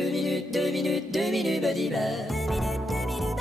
Deux minutes, deux minutes, deux minutes, badiba. Deux minutes, deux minutes,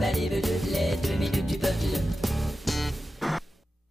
badiba, les deux minutes du peuple.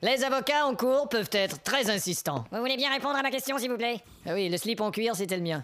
Les avocats en cours peuvent être très insistants. Vous voulez bien répondre à ma question, s'il vous plaît? Ah oui, le slip en cuir, c'était le mien.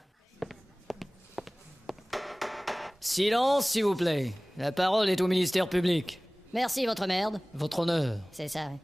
Silence, s'il vous plaît. La parole est au ministère public. Merci, votre merde. Votre honneur. C'est ça. oui.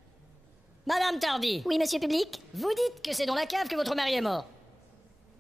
Madame Tardy, Oui, monsieur public vous dites que c'est dans la cave que votre mari est mort.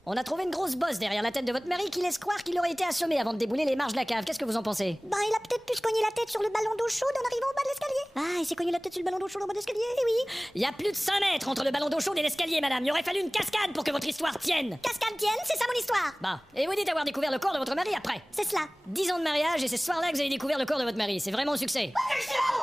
On a trouvé une grosse bosse derrière la tête de votre mari qui laisse croire qu'il aurait été assommé avant de débouler les marches de la cave. Qu'est-ce que vous en pensez? Ben, il a peut-être pu se cogner la tête sur le ballon d'eau chaude en arrivant au bas de l'escalier. Ah, il s'est cogné la tête sur le ballon d'eau chaude au bas de l'escalier, eh oui. Il y a plus de 5 mètres entre le ballon d'eau chaude et l'escalier, madame. Il aurait fallu une cascade pour que votre histoire tienne. Cascade tienne, c'est ça mon histoire. Bah, et vous dites avoir découvert le corps de votre mari après. C'est cela. 10 ans de mariage et c'est ce soir-là que vous avez découvert le corps de votre mari. C'est vraiment un succès.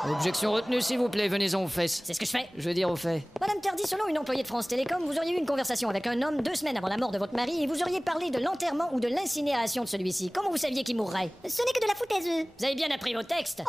Objection retenue, s'il vous plaît. Venez-en aux fesses. C'est ce que je fais. Je veux dire aux faits. Madame Tardy, selon une employée de France Télécom, vous auriez eu une conversation avec un homme deux semaines avant la mort de votre mari et vous auriez parlé de l'enterrement ou de l'incinération de celui-ci. Comment vous saviez qu'il mourrait? Ce n'est que de la foutaise. Vous avez bien appris vos textes.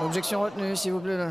Objection retenue, s'il vous plaît. là.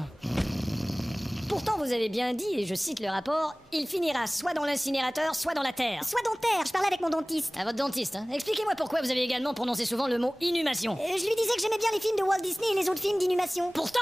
Pourtant, vous avez bien dit, et je cite le rapport, il finira soit dans l'incinérateur, soit dans la terre. Sois dentaire, je parlais avec mon dentiste. À votre dentiste, hein. Expliquez-moi pourquoi vous avez également prononcé souvent le mot inhumation. Euh, je lui disais que j'aimais bien les films de Walt Disney et les autres films d'inhumation. Pourtant,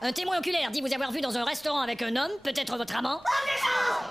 un témoin oculaire dit vous avoir vu dans un restaurant avec un homme, peut-être votre amant.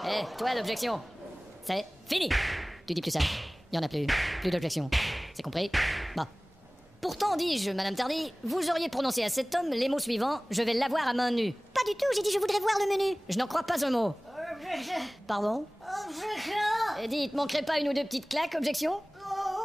Eh, toi, l'objection. C'est fini. Tu dis plus ça. Il y en a plus. Plus d'objection. C'est compris? Bon. Pourtant, dis-je, Madame Tardy, vous auriez prononcé à cet homme les mots suivants Je vais l'avoir à main nue. Pas du tout, j'ai dit je voudrais voir le menu. Je n'en crois pas un mot. Pardon? Eh, Dites, manquerait pas une ou deux petites claques, objection?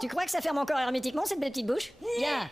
Tu crois que ça ferme encore hermétiquement cette belle petite bouche? Bien.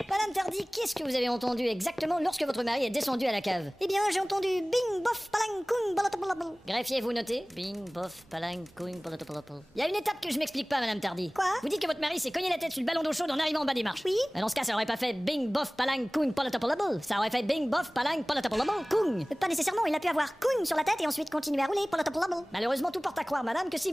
Madame Tardy, qu'est-ce que vous avez entendu exactement lorsque votre mari est descendu à la cave? Eh bien, j'ai entendu bing, bof, palang, kung, balatapalapal. Greffier, vous notez? Bing, bof, palang, couing, palatapalapal. Il y a une étape que je m'explique pas, Madame Tardy. Quoi? Vous dites que votre mari s'est cogné la tête sur le ballon d'eau chaude en arrivant en bas des marches. Oui. Mais dans ce cas, ça aurait pas fait bing, bof, palang, couing, palatapalapal. Ça aurait fait bing, bof, palang, palatapalapal, kung. Pas nécessairement, il a pu avoir kung sur la tête et ensuite continuer à rouler. Palatapalapal. Malheureusement, tout porte à croire, madame, que c'est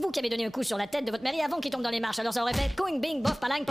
vous qui avez donné un coup sur la tête de votre mari avant qu'il tombe dans les marches. Alors ça aurait fait couing, bing, bof, palang.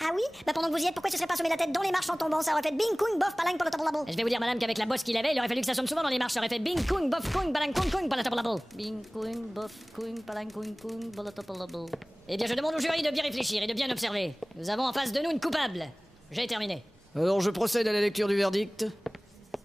Ah oui? Bah pendant que vous y êtes, pourquoi ce serait pas assommé la tête dans les marches en tombant Ça aurait fait bing, kung, bof, palang, palatapalapal. Je vais vous dire, madame, qu'avec la bosse qu'il avait, il aurait fallu que ça sonne souvent dans les marches. Ça aurait fait bing, couing, bof, couing, palang, couing, couing, palatapalapal. Bing, couing, bof, couing, palang, couing, palatapalapal. Eh bien, je demande au jury de bien réfléchir et de bien observer. Nous avons en face de nous une coupable. J'ai terminé. Alors je procède à la lecture du verdict.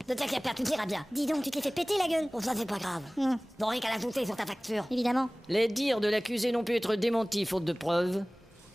Ne t'inquiète pas, tout ira bien. Dis donc, tu te l'es fait péter la gueule. Bon, ça, c'est pas grave. Hmm. Bon, rien qu'à l'ajouter sur ta facture. Évidemment. Les dires de l'accusé n'ont pu être démentis faute de preuves.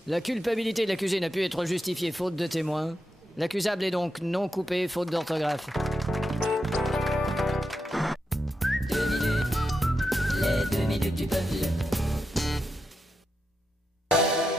La culpabilité de l'accusé n'a pu être justifiée faute de témoins. L'accusable est donc non coupé faute d'orthographe.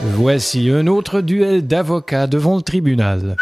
Voici un autre duel d'avocats devant le tribunal.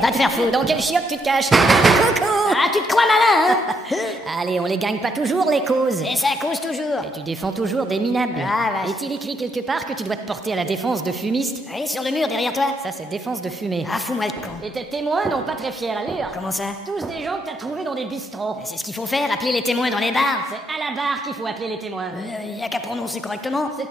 Va te faire foutre, dans quelle chiotte tu te caches Coucou Ah, tu te crois malin, hein Allez, on les gagne pas toujours, les causes. Et ça cause toujours. Et tu défends toujours des minables. Ah, va. Est-il écrit quelque part que tu dois te porter à la défense de fumistes Oui, sur le mur, derrière toi. Ça, c'est défense de fumée. Ah, fous-moi le con. Et tes témoins n'ont pas très fière allure. Comment ça Tous des gens que t'as trouvés dans des bistrots. C'est ce qu'il faut faire, appeler les témoins dans les bars. C'est à la barre qu'il faut appeler les témoins. Il y a qu'à prononcer correctement. C'est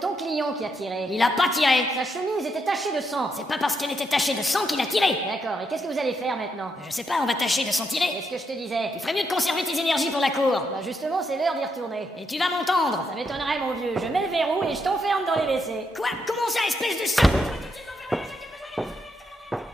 ton client qui a tiré. Il a pas tiré. Sa chemise était tachée de sang. C'est pas parce qu'elle était tachée de sang qu'il a tiré. D'accord, et qu'est-ce que vous allez faire maintenant Je sais pas, on va tâcher de s'en tirer. C'est ce que je te disais. Il ferait mieux de conserver tes énergies pour la cour. Bah justement, c'est l'heure d'y retourner. Et tu vas m'entendre. Ça m'étonnerait, mon vieux. Je mets le verrou et je t'enferme dans les WC. Quoi? Comment ça, espèce de sang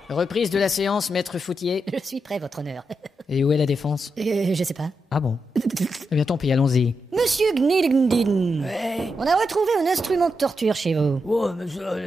Reprise de la séance, maître Foutier. Je suis prêt, votre honneur. Et où est la défense? Euh, je sais pas. Ah bon Eh bien tant pis, allons-y. Monsieur Gnilgndin, on a retrouvé un instrument de torture chez vous.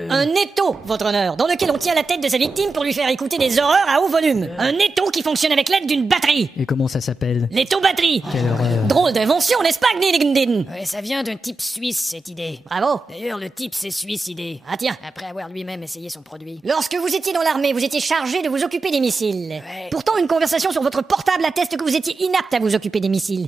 Un étau, votre honneur, dans lequel on tient la tête de sa victime pour lui faire écouter des horreurs à haut volume. Un étau qui fonctionne avec l'aide d'une batterie. Et comment ça s'appelle L'étau batterie. Quelle horreur. Drôle d'invention, n'est-ce pas, Gnilgndin Ouais, ça vient d'un type suisse, cette idée. Bravo. D'ailleurs, le type s'est suicidé. Ah tiens, après avoir lui-même essayé son produit. Lorsque vous étiez dans l'armée, vous étiez chargé de vous occuper des missiles. Pourtant, une conversation sur votre portable atteste que vous étiez inapte à vous occuper des missiles.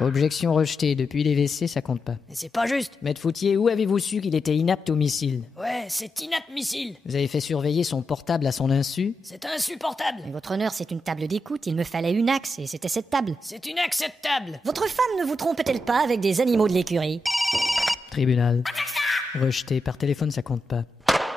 Objection rejetée. Depuis les WC, ça compte pas. Mais c'est pas juste. Maître Foutier, où avez-vous su qu'il était inapte au missile Ouais, c'est inadmissible. Vous avez fait surveiller son portable à son insu? C'est insupportable. Mais votre honneur, c'est une table d'écoute. Il me fallait une axe et c'était cette table. C'est inacceptable. Votre femme ne vous trompe-t-elle pas avec des animaux de l'écurie? Tribunal. Rejeté. Par téléphone, ça compte pas.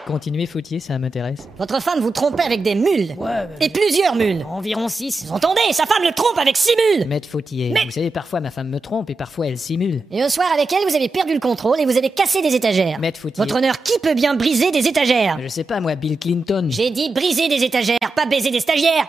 Continuez, Fautier, ça m'intéresse. Votre femme vous trompait avec des mules. Et plusieurs mules. Environ six. Vous entendez Sa femme le trompe avec six mules. Maître Fautier, vous savez, parfois ma femme me trompe et parfois elle simule. Et un soir avec elle, vous avez perdu le contrôle et vous avez cassé des étagères. Maître Fautier. Votre honneur, qui peut bien briser des étagères? Je sais pas, moi, Bill Clinton. J'ai dit briser des étagères, pas baiser des stagiaires.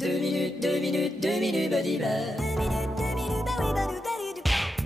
Deux minutes, deux minutes, deux minutes. Deux minutes, deux minutes, deux minutes du peuple.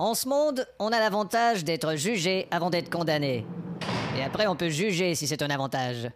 En ce monde, on a l'avantage d'être jugé avant d'être condamné. Et après, on peut juger si c'est un avantage.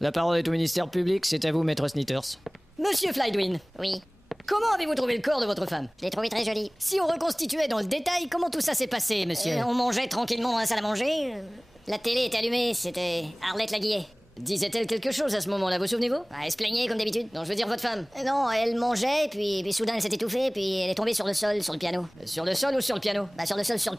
La parole est au ministère public, c'est à vous, maître Snitters. Monsieur Flydwin, Oui, comment avez-vous trouvé le corps de votre femme? Je l'ai trouvé très joli. Si on reconstituait dans le détail, comment tout ça s'est passé, monsieur? Euh, on mangeait tranquillement dans la salle à manger. euh, La télé était allumée, c'était Arlette Laguillet. Disait-elle quelque chose à ce moment-là, vous souvenez-vous Ah, elle se plaignait comme d'habitude. Non, je veux dire votre femme. Euh, Non, elle mangeait, puis, puis soudain elle s'est étouffée, puis elle est tombée sur le sol, sur le piano. Euh, Sur le sol ou sur le piano Bah sur le sol, sur le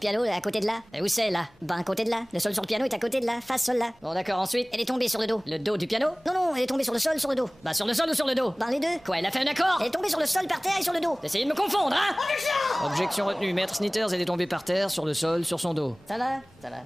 piano, à côté de là. Et où c'est, là Bah à côté de là. Le sol sur le piano est à côté de là, face sol là. Bon, d'accord, ensuite Elle est tombée sur le dos. Le dos du piano Non, non, elle est tombée sur le sol, sur le dos. Bah, sur le sol ou sur le dos Bah les deux. Quoi, elle a fait un accord Elle est tombée sur le sol, par terre et sur le dos. Essayez de me confondre, hein Objection retenue, maître Snitters, elle est tombée par terre, sur le sol, sur son dos. Ça va Ça va.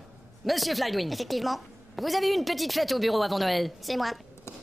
Monsieur Flydwin, Effectivement, vous avez eu une petite fête au bureau avant Noël. c'est moi.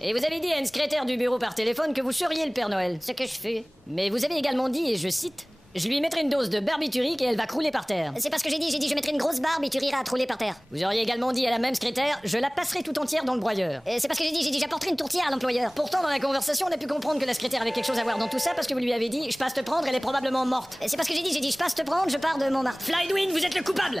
Et vous avez dit à une secrétaire du bureau par téléphone que vous seriez le Père Noël. Ce que je fus. Mais vous avez également dit, et je cite, Je lui mettrai une dose de barbiturique et elle va crouler par terre. C'est pas ce que j'ai dit, j'ai dit je mettrai une grosse barbe et tu riras à trouler par terre. Vous auriez également dit à la même secrétaire Je la passerai tout entière dans le broyeur. Euh, c'est pas ce que j'ai dit, j'ai dit j'apporterai une tourtière à l'employeur. Pourtant, dans la conversation, on a pu comprendre que la secrétaire avait quelque chose à voir dans tout ça parce que vous lui avez dit Je passe te prendre, elle est probablement morte. Euh, C'est pas ce que j'ai dit, j'ai dit je passe te prendre, je pars de Montmartre. Flydwin, vous êtes le coupable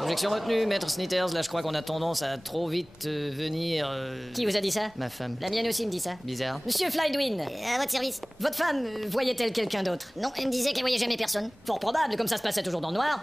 Objection retenue, maître Snitters, là je crois qu'on a tendance à trop vite euh, venir... euh, Qui vous a dit ça? Ma femme. La mienne aussi me dit ça. Bizarre. Monsieur Flydwin, Euh, à votre service. votre femme euh, voyait-elle quelqu'un d'autre? Non, elle me disait qu'elle voyait jamais personne. Fort probable, comme ça se passait toujours dans le noir.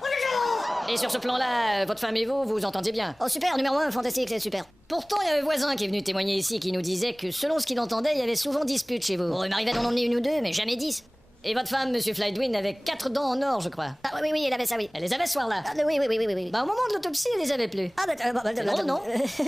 Et sur ce plan-là, euh, votre femme et vous, vous vous entendiez bien. Oh super, numéro 1, fantastique, c'est super. Pourtant, il y a un voisin qui est venu témoigner ici qui nous disait que selon ce qu'il entendait, il y avait souvent dispute chez vous. Bon, il m'arrivait d'en emmener une ou deux, mais jamais dix. Et votre femme, Monsieur Flydwin, avait quatre dents en or, je crois. Ah oui, oui, oui, elle avait ça, oui. Elle les avait ce soir-là. Ah, oui, oui, oui, oui, oui. Bah, au moment de l'autopsie, elle les avait plus. Ah bah, euh, bah, bah, bah, drôle, non euh, Et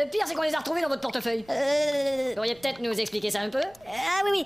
euh, le pire, c'est qu'on les a retrouvés dans votre portefeuille. euh, Vous pourriez peut-être nous expliquer ça un peu? Ah oui,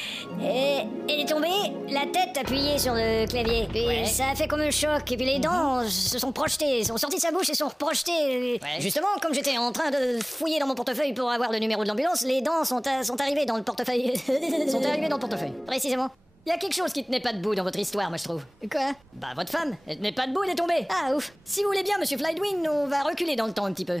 oui. Et elle est tombée, la tête appuyée sur le clavier. Puis Ouais. ça a fait comme un choc. Et puis les dents se sont projetées, sont sorties de sa bouche et sont reprojetées. Ouais. Justement, comme j'étais en train de fouiller dans mon portefeuille pour avoir le numéro de l'ambulance, les dents sont, à- sont arrivées dans le portefeuille. Sont arrivés dans le portefeuille. Précisément. Il y a quelque chose qui tenait pas debout dans votre histoire, moi, je trouve. Quoi? Bah, votre femme, elle tenait pas debout, elle est tombée. Ah, ouf. Si vous voulez bien, Monsieur Flydwin, on va reculer dans le temps un petit peu.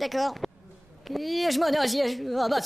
D'accord. Je m'en ah, bah, bah, bah.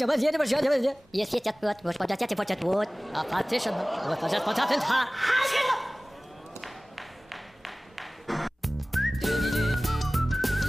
Ah? Ah. Deux minutes,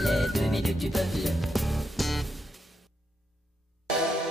les deux minutes du peuple.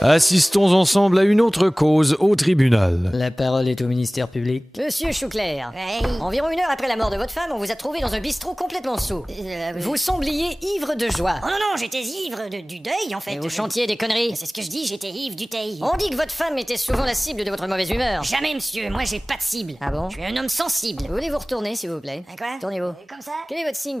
Assistons ensemble à une autre cause au tribunal. La parole est au ministère public. Monsieur Chouclair. Ouais. Environ une heure après la mort de votre femme, on vous a trouvé dans un bistrot complètement sous. Euh, Vous sembliez ivre de joie. Oh non, non, j'étais ivre de- du deuil, en fait. Et vous chantiez des conneries. C'est ce que je dis, j'étais ivre du deuil. On dit que votre femme était souvent la cible de votre mauvaise humeur. Jamais, monsieur, moi j'ai pas de cible. Ah bon Je suis un homme sensible. Voulez-vous retourner, s'il vous plaît quoi Tournez-vous. Comme ça Quel est votre signe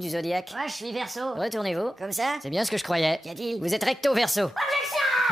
du zodiaque Moi, je suis verso. Retournez-vous. Comme ça C'est bien ce que je croyais. Qu'y a-t-il Vous êtes recto verso.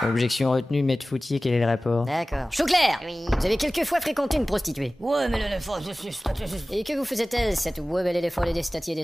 Objection retenue, maître Foutier, quel est le rapport D'accord. Chouclair Oui. Vous avez quelquefois fréquenté une prostituée. Ouais, mais le faux, Et que vous faisait-elle, cette webelle et les folles des statiers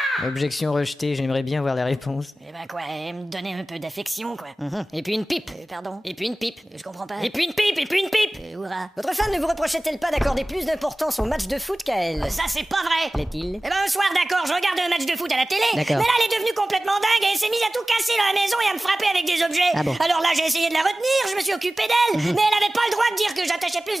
Objection rejetée, j'aimerais bien voir la réponse. Eh ben quoi, elle me donnait un peu d'affection, quoi. Mhm. Et puis une pipe. Euh, pardon Et puis une pipe. Je comprends pas. Et puis une pipe, et puis une pipe Euh, hurrah. Votre femme ne vous reprochait-elle pas d'accorder plus d'importance au match de foot qu'à elle Ça, c'est pas vrai L'est-il Eh ben, un soir, d'accord, je regardais un match de foot à la télé. D'accord. Mais là, elle est devenue complètement dingue et elle s'est mise à tout casser dans la maison et à me frapper avec des objets. Ah bon Alors là, j'ai essayé de la retenir, je me suis occupé d'elle. mais elle avait pas le droit de dire que j'attachais plus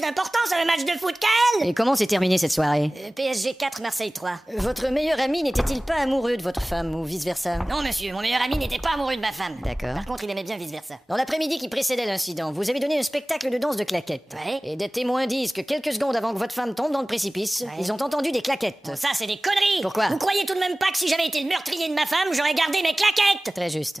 d'importance à un match de foot qu'à elle. Et comment s'est terminée cette soirée? Euh, PSG 4, Marseille 3. Votre meilleur ami n'était-il pas amoureux de votre femme ou vice-versa Non, monsieur, mon meilleur ami n'était pas amoureux de ma femme. D'accord. Par contre, il aimait bien vice-versa. Dans l'après-midi qui précédait l'incident, vous avez donné un spectacle de danse de claquettes. Ouais. Et des témoins disent que quelques secondes avant que votre femme tombe dans le précipice, ils ont entendu des claquettes. Bon, ça, c'est des conneries Pourquoi Vous croyez tout de même pas que si j'avais été le meurtrier de ma femme, j'aurais gardé mes claquettes Très juste.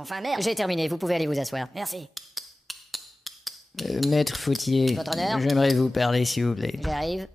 Enfin, merde. J'ai terminé, vous pouvez aller vous asseoir. Merci. Euh, maître Foutier, Votre honneur j'aimerais vous parler, s'il vous plaît. J'arrive.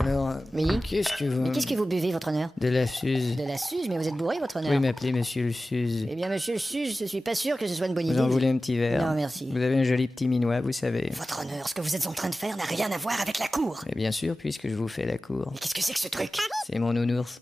Alors, Oui qu'est-ce que vous... Mais qu'est-ce que vous buvez, votre honneur De la Suze. De la Suze, mais vous êtes bourré, votre honneur pouvez m'appeler Monsieur le Suze. Eh bien, monsieur le Suze, je suis pas sûr que ce soit une bonne idée. Vous en voulez un petit verre Non, merci. Vous avez un joli petit minois, vous savez. Votre honneur, ce que vous êtes en train de faire n'a rien à voir avec la cour. Mais bien sûr, puisque je vous fais la cour. Mais qu'est-ce que c'est que ce truc C'est mon nounours.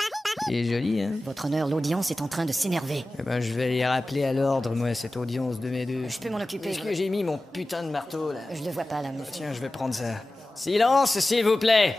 Il est joli, hein Votre honneur, l'audience est en train de s'énerver. Eh ben, je vais les rappeler à l'ordre, moi, cette audience de mes deux. Je peux m'en occuper. Est-ce que j'ai mis mon putain de marteau, là Je le vois pas, là, monsieur. Tiens, je vais prendre ça. Silence, s'il vous plaît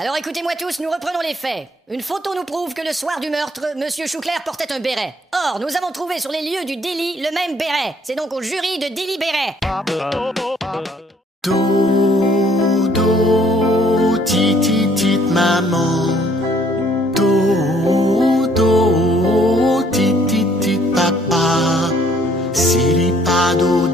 Alors écoutez-moi tous, nous reprenons les faits. Une photo nous prouve que le soir du meurtre, Monsieur Chouclair portait un béret. Or, nous avons trouvé sur les lieux du délit le même béret. C'est donc au jury de délibérer.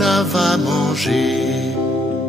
Là va manger.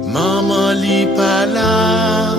Maman lit pas là,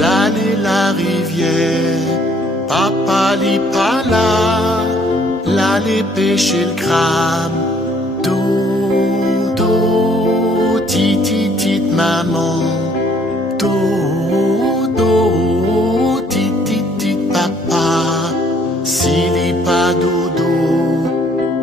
l'année la rivière. Papa lit pas là, l'aller pêcher le crabe. Do, do, ti, ti, ti, maman. Do, do, ti, ti, ti, papa. S'il lit pas dodo,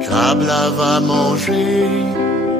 crabe là va manger.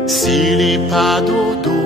S'il lit pas dodo,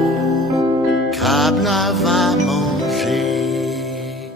là va manger.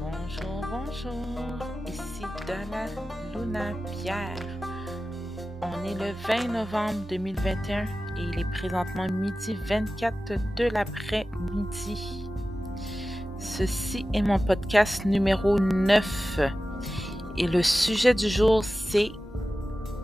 Bonjour, bonjour. Ici Donna Luna Pierre. Le 20 novembre 2021 et il est présentement midi 24 de l'après-midi. Ceci est mon podcast numéro 9 et le sujet du jour c'est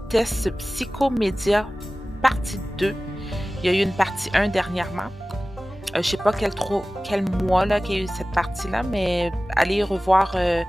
test psychomédia partie 2. Il y a eu une partie 1 dernièrement. Euh, je sais pas quel, trop, quel mois là qu'il y a eu cette partie-là, mais allez revoir euh,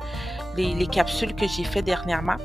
les, les capsules que j'ai fait dernièrement.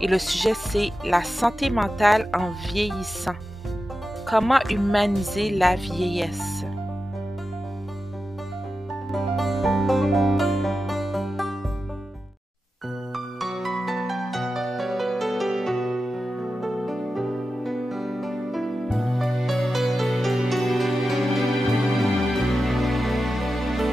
Et le sujet, c'est la santé mentale en vieillissant. Comment humaniser la vieillesse?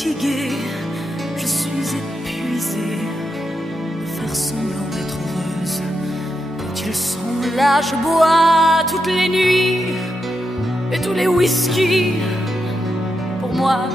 Fatiguée, je suis épuisée de faire semblant d'être heureuse. Quand ils sont là, je bois toutes les nuits et tous les whisky. Pour moi,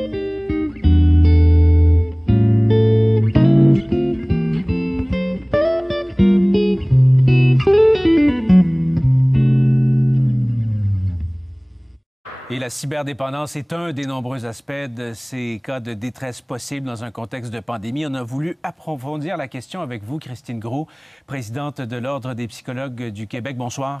cyberdépendance est un des nombreux aspects de ces cas de détresse possibles dans un contexte de pandémie. On a voulu approfondir la question avec vous, Christine Gros, présidente de l'Ordre des psychologues du Québec. Bonsoir.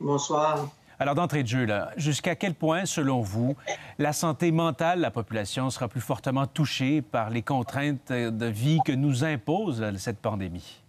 Bonsoir. Alors, d'entrée de jeu, jusqu'à quel point, selon vous, la santé mentale de la population sera plus fortement touchée par les contraintes de vie que nous impose cette pandémie?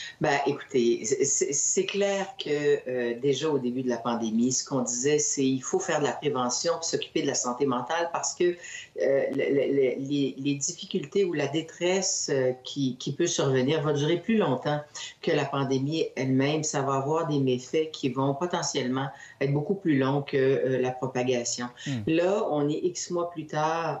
Ben, écoutez, c'est clair que euh, déjà au début de la pandémie, ce qu'on disait, c'est il faut faire de la prévention s'occuper de la santé mentale parce que euh, le- le- le- les, les difficultés ou la détresse euh, qui, qui peut survenir va durer plus longtemps que la pandémie elle-même. Ça va avoir des méfaits qui vont potentiellement être beaucoup plus longs que euh, la propagation. Hmm. Là, on est X mois plus tard.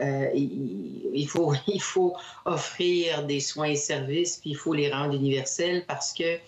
euh, il, il faut, il faut offrir des soins et services, puis il faut les rendre universels parce que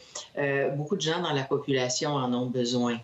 beaucoup de gens dans la population en ont besoin.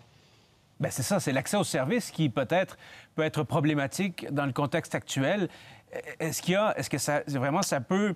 Ben c'est ça, c'est l'accès aux services qui peut-être peut être problématique dans le contexte actuel. Est-ce qu'il y a, est-ce que ça, vraiment ça peut,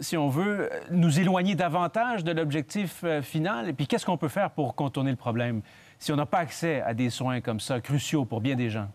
si on veut, nous éloigner davantage de l'objectif euh, final? Et puis qu'est-ce qu'on peut faire pour contourner le problème si on n'a pas accès à des soins comme ça, cruciaux pour bien des gens?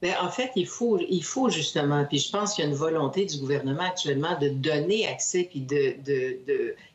Ben, en fait, il faut, il faut justement, puis je pense qu'il y a une volonté du gouvernement actuellement de donner accès puis de,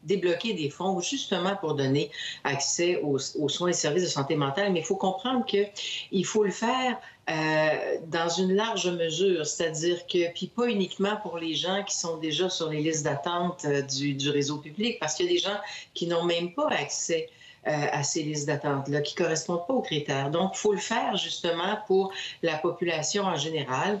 débloquer des fonds justement pour donner accès aux, soins et services de santé mentale. Mais il faut comprendre qu'il faut le faire euh, dans une large mesure, c'est-à-dire que, puis pas uniquement pour les gens qui sont déjà sur les listes d'attente euh, du, réseau public, parce qu'il y a des gens qui n'ont même pas accès à ces listes d'attente-là, qui ne correspondent pas aux critères. Donc, il faut le faire justement pour la population en général,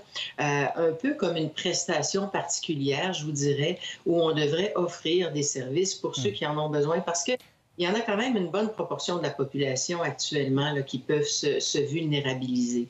euh, un peu comme une prestation particulière, je vous dirais, où on devrait offrir des services pour ceux qui en ont besoin, parce que il y en a quand même une bonne proportion de la population actuellement là, qui peuvent se, se vulnérabiliser.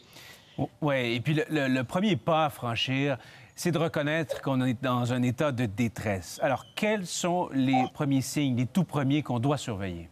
Oui, et puis le, le- le premier pas à franchir, c'est de reconnaître qu'on est dans un état de détresse. Alors, quels sont les premiers signes, les tout premiers qu'on doit surveiller?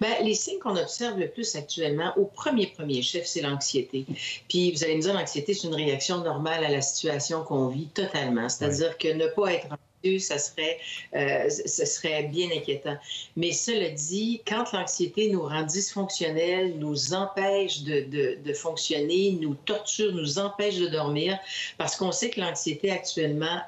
Ben, les signes qu'on observe le plus actuellement, au premier premier chef, c'est l'anxiété. Puis vous allez me dire, l'anxiété, c'est une réaction normale à la situation qu'on vit totalement. C'est-à-dire que ne pas être en ça serait, euh, serait bien inquiétant. Mais cela dit, quand l'anxiété nous rend dysfonctionnels, nous empêche de, fonctionner, nous torture, nous empêche de dormir, parce qu'on sait que l'anxiété actuellement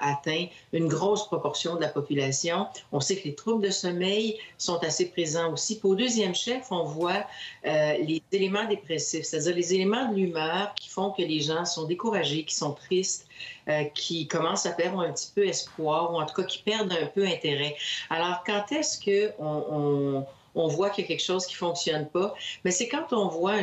atteint une grosse proportion de la population. On sait que les troubles de sommeil sont assez présents aussi. Pour au deuxième chef, on voit euh, les éléments dépressifs, c'est-à-dire les éléments de l'humeur qui font que les gens sont découragés, qui sont tristes, euh, qui commencent à perdre un petit peu espoir, ou en tout cas qui perdent un peu intérêt. Alors, quand est-ce qu'on on, voit qu'il y a quelque chose qui ne fonctionne pas, mais c'est quand on voit un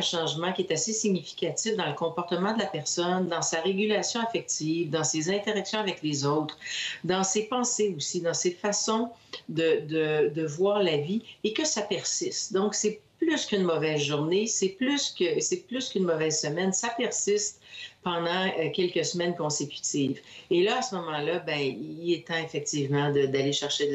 changement qui est assez significatif dans le comportement de la personne, dans sa régulation affective, dans ses interactions avec les autres, dans ses pensées aussi, dans ses façons de, de, de voir la vie, et que ça persiste. Donc, c'est plus qu'une mauvaise journée, c'est plus que c'est plus qu'une mauvaise semaine, ça persiste pendant euh, quelques semaines consécutives. Et là, à ce moment-là, ben, il est temps effectivement d'aller chercher de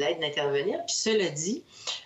l'aide, d'intervenir. Puis cela dit,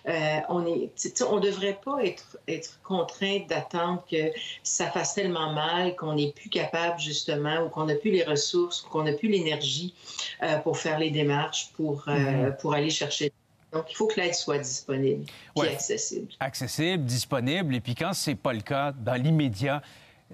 euh, on est, on devrait pas être, être contraint d'attendre que ça fasse tellement mal qu'on n'est plus capable justement, ou qu'on n'a plus les ressources, ou qu'on n'a plus l'énergie euh, pour faire les démarches, pour, euh, mm-hmm. pour aller chercher donc, il faut que l'aide soit disponible et accessible. Accessible, disponible. Et puis, quand ce n'est pas le cas, dans l'immédiat,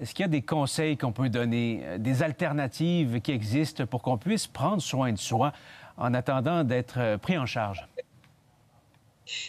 est-ce qu'il y a des conseils qu'on peut donner, euh, des alternatives qui existent pour qu'on puisse prendre soin de soi en attendant d'être euh, pris en charge?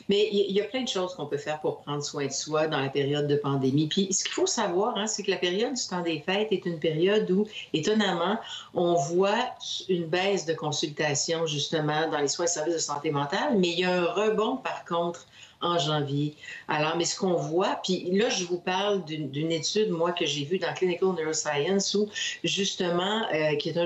Mais il y a plein de choses qu'on peut faire pour prendre soin de soi dans la période de pandémie. Puis ce qu'il faut savoir, hein, c'est que la période du temps des fêtes est une période où, étonnamment, on voit une baisse de consultation justement dans les soins et services de santé mentale, mais il y a un rebond par contre en janvier. Alors, mais ce qu'on voit, puis là, je vous parle d'une étude, moi, que j'ai vue dans Clinical Neuroscience, où justement, euh, qui est un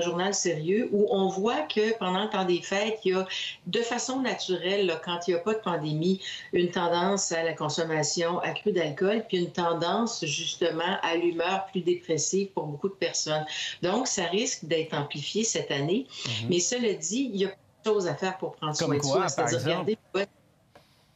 journal sérieux, où on voit que pendant le temps des fêtes, il y a de façon naturelle, là, quand il n'y a pas de pandémie, une tendance à la consommation accrue d'alcool, puis une tendance justement à l'humeur plus dépressive pour beaucoup de personnes. Donc, ça risque d'être amplifié cette année. Mm-hmm. Mais cela dit, il y a choses à faire pour prendre soin de soi, c'est-à-dire garder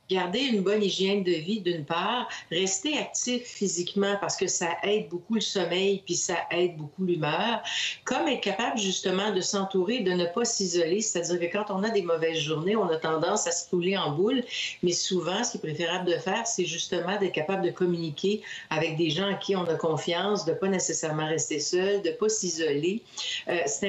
garder une bonne hygiène de vie d'une part, rester actif physiquement parce que ça aide beaucoup le sommeil puis ça aide beaucoup l'humeur, comme être capable justement de s'entourer, de ne pas s'isoler, c'est-à-dire que quand on a des mauvaises journées, on a tendance à se rouler en boule, mais souvent ce qui est préférable de faire, c'est justement d'être capable de communiquer avec des gens à qui on a confiance, de pas nécessairement rester seul, de pas s'isoler. Euh, c'est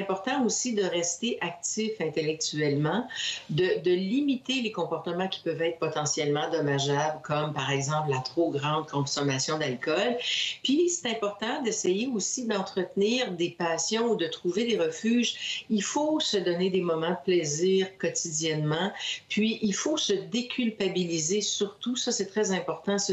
important aussi de rester actif intellectuellement, de, de limiter les comportements qui peuvent être potentiellement potentiellement dommageables, comme par exemple la trop grande consommation d'alcool. Puis, c'est important d'essayer aussi d'entretenir des passions ou de trouver des refuges. Il faut se donner des moments de plaisir quotidiennement. Puis, il faut se déculpabiliser, surtout, ça c'est très important, se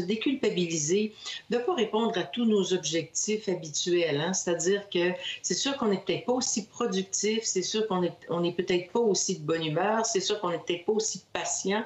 déculpabiliser de ne pas répondre à tous nos objectifs habituels. Hein? C'est-à-dire que c'est sûr qu'on n'est peut-être pas aussi productif, c'est sûr qu'on n'est on est peut-être pas aussi de bonne humeur, c'est sûr qu'on n'est peut-être pas aussi patient.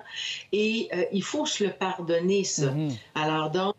Et euh, il faut se le pardonner, ça. Mhm. Alors donc,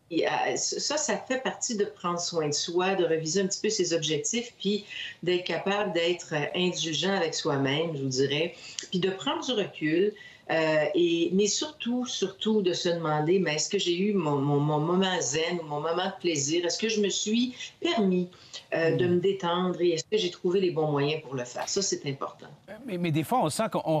ça, ça fait partie de prendre soin de soi, de reviser un petit peu ses objectifs, puis d'être capable d'être indulgent avec soi-même, je vous dirais, puis de prendre du recul, euh, et, mais surtout, surtout de se demander, mais est-ce que j'ai eu mon, moment zen ou mon moment de plaisir? Est-ce que je me suis permis euh, de me détendre et est-ce que j'ai trouvé les bons moyens pour le faire? Ça, c'est important. Euh, mais, mais, des fois, on sent qu'on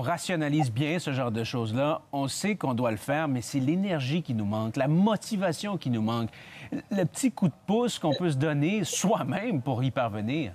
rationalise bien ce genre de choses-là. On sait qu'on doit le faire, mais c'est l'énergie qui nous manque, la motivation qui nous manque, le petit coup de pouce qu'on peut se donner soi-même pour y parvenir.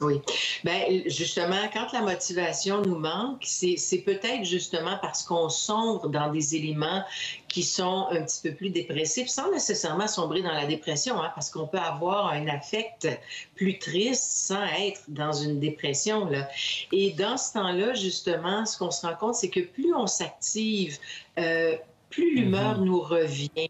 Oui. Bien, justement, quand la motivation nous manque, c'est peut-être justement parce qu'on sombre dans des éléments qui sont un petit peu plus dépressifs, sans nécessairement sombrer dans la dépression, hein, parce qu'on peut avoir un affect plus triste sans être dans une dépression. Là. Et dans ce temps-là, justement, ce qu'on se rend compte, c'est que plus on s'active, euh, plus l'humeur mm-hmm. nous revient.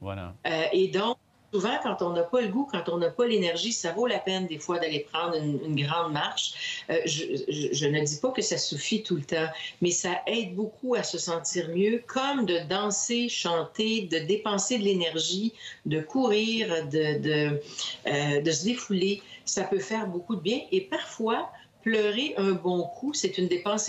Voilà. Euh, et donc, souvent, quand on n'a pas le goût, quand on n'a pas l'énergie, ça vaut la peine des fois d'aller prendre une, grande marche. Euh, je, ne dis pas que ça suffit tout le temps, mais ça aide beaucoup à se sentir mieux, comme de danser, chanter, de dépenser de l'énergie, de courir, de, de, euh, de se défouler. Ça peut faire beaucoup de bien et parfois, pleurer un bon coup, c'est une dépense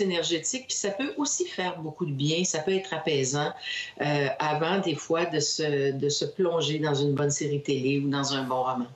énergétique, puis ça peut aussi faire beaucoup de bien, ça peut être apaisant euh, avant des fois de se, de se plonger dans une bonne série télé ou dans un bon roman.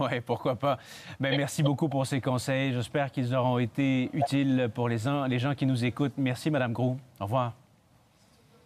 Oui, pourquoi pas. Ben, merci beaucoup pour ces conseils. J'espère qu'ils auront été utiles pour les, gens- les gens qui nous écoutent. Merci, Madame Gros. Au revoir.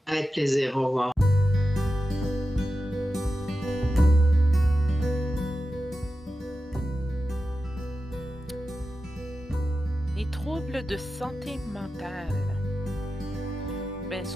Avec plaisir. Au revoir.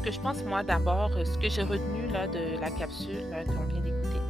Que je pense, moi, d'abord, euh, ce que j'ai retenu là, de la capsule là, qu'on vient d'écouter,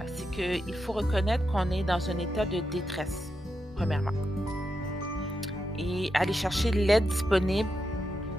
euh, c'est qu'il faut reconnaître qu'on est dans un état de détresse, premièrement. Et aller chercher l'aide disponible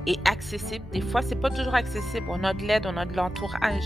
et accessible. Des fois, c'est pas toujours accessible. On a de l'aide, on a de l'entourage,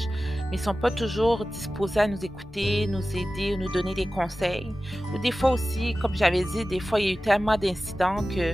mais ils sont pas toujours disposés à nous écouter, nous aider, nous donner des conseils. Ou des fois aussi, comme j'avais dit, des fois, il y a eu tellement d'incidents que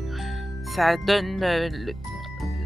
ça donne... euh, le-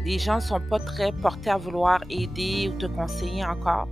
les gens sont pas très portés à vouloir aider ou te conseiller encore.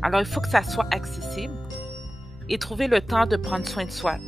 Alors, il faut que ça soit accessible et trouver le temps de prendre soin de soi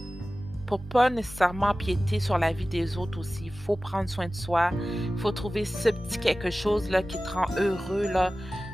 pour pas nécessairement empiéter sur la vie des autres aussi. Il faut prendre soin de soi. Il faut trouver ce petit quelque chose là, qui te rend heureux, là,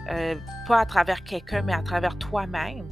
euh, pas à travers quelqu'un, mais à travers toi-même.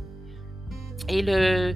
Et le,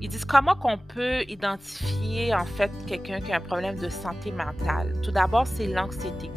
ils disent comment qu'on peut identifier en fait quelqu'un qui a un problème de santé mentale. Tout d'abord, c'est l'anxiété.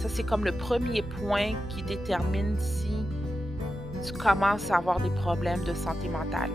Ça, c'est comme le premier point qui détermine si tu commences à avoir des problèmes de santé mentale.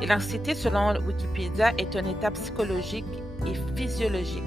Et l'anxiété, selon Wikipédia, est un état psychologique et physiologique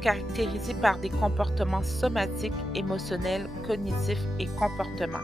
caractérisé par des comportements somatiques, émotionnels, cognitifs et comportements.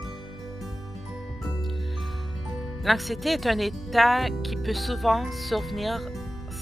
L'anxiété est un état qui peut souvent survenir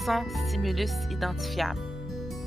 sans stimulus identifiable.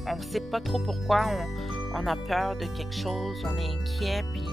On ne sait pas trop pourquoi on, on a peur de quelque chose, on est inquiet, puis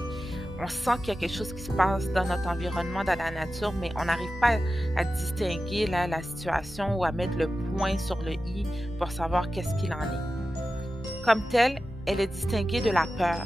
on sent qu'il y a quelque chose qui se passe dans notre environnement, dans la nature, mais on n'arrive pas à distinguer la situation ou à mettre le point sur le i pour savoir qu'est-ce qu'il en est. Comme telle, elle est distinguée de la peur,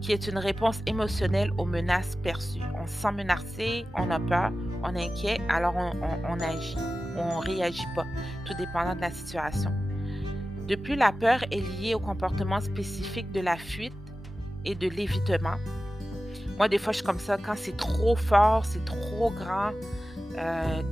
qui est une réponse émotionnelle aux menaces perçues. On se sent menacé, on a peur, on est inquiet, alors on agit ou on ne réagit pas, tout dépendant de la situation. De plus, la peur est liée au comportement spécifique de la fuite et de l'évitement. Moi, des fois, je suis comme ça. Quand c'est trop fort, c'est trop grand, euh,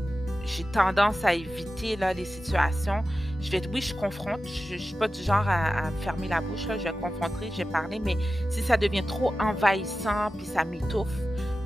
j'ai tendance à éviter là, les situations. Je vais, oui, je confronte. Je ne suis pas du genre à, fermer la bouche. Là. Je vais confronter, je vais parler. Mais si ça devient trop envahissant puis ça m'étouffe,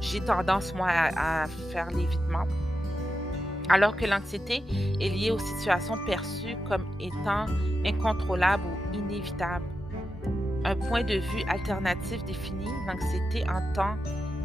j'ai tendance, moi, à faire l'évitement. Alors que l'anxiété est liée aux situations perçues comme étant incontrôlables ou inévitables. Un point de vue alternatif définit l'anxiété en tant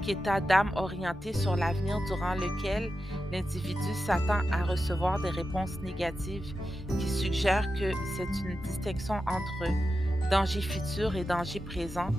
qu'état d'âme orienté sur l'avenir durant lequel l'individu s'attend à recevoir des réponses négatives qui suggèrent que c'est une distinction entre danger futur et danger présent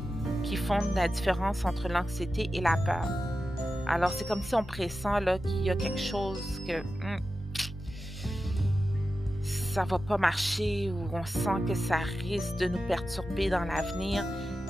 qui font la différence entre l'anxiété et la peur. Alors c'est comme si on pressent qu'il y a quelque chose que hmm, ça va pas marcher ou on sent que ça risque de nous perturber dans l'avenir.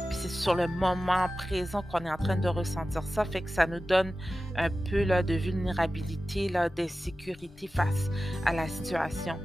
Puis c'est sur le moment présent qu'on est en train de ressentir ça, fait que ça nous donne un peu là, de vulnérabilité, d'insécurité face à la situation.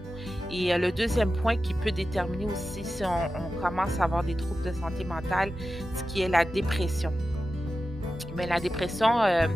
Et euh, le deuxième point qui peut déterminer aussi si on, on commence à avoir des troubles de santé mentale, ce qui est la dépression. Mais la dépression, euh,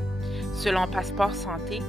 selon Passeport Santé,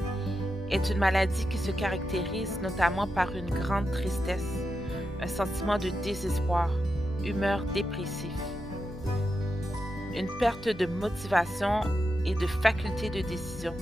est une maladie qui se caractérise notamment par une grande tristesse, un sentiment de désespoir, humeur dépressive, une perte de motivation et de faculté de décision,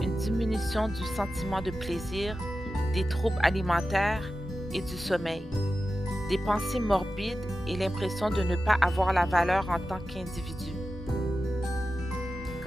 une diminution du sentiment de plaisir, des troubles alimentaires et du sommeil, des pensées morbides et l'impression de ne pas avoir la valeur en tant qu'individu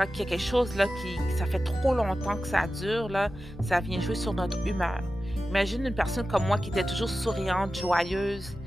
quand y a quelque chose là qui ça fait trop longtemps que ça dure là, ça vient jouer sur notre humeur. Imagine une personne comme moi qui était toujours souriante, joyeuse,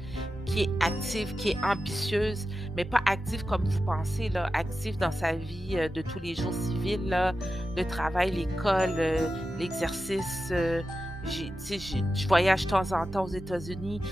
qui est active, qui est ambitieuse, mais pas active comme vous pensez là, active dans sa vie euh, de tous les jours civile là, le travail, l'école, euh, l'exercice. euh, je voyage de temps en temps aux États-Unis.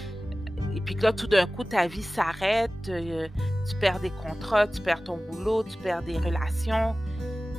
Et puis que là, tout d'un coup, ta vie s'arrête, tu perds des contrats, tu perds ton boulot, tu perds des relations.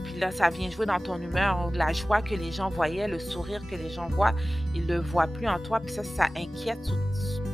Puis là, ça vient jouer dans ton humeur. La joie que les gens voyaient, le sourire que les gens voient, ils ne le voient plus en toi. Puis ça, ça inquiète.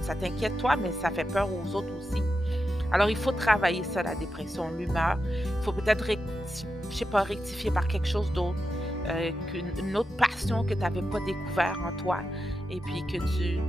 Ça t'inquiète toi, mais ça fait peur aux autres aussi. Alors, il faut travailler ça, la dépression, l'humeur. Il faut peut-être, je sais pas, rectifier par quelque chose d'autre. euh, une autre passion que tu n'avais pas découvert en toi et puis que tu,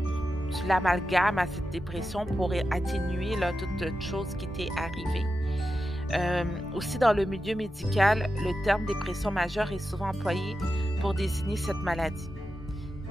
l'amalgames à cette dépression pour atténuer là, toute chose qui t'est arrivée. Euh, aussi, dans le milieu médical, le terme dépression majeure est souvent employé pour désigner cette maladie.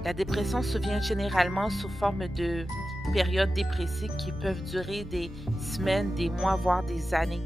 La dépression se vient généralement sous forme de périodes dépressives qui peuvent durer des semaines, des mois, voire des années.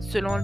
Selon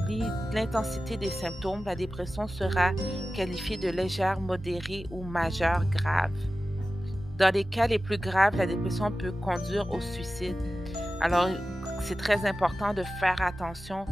l'intensité des symptômes, la dépression sera qualifiée de légère, modérée ou majeure grave. Dans les cas les plus graves, la dépression peut conduire au suicide. Alors, c'est très important de faire attention,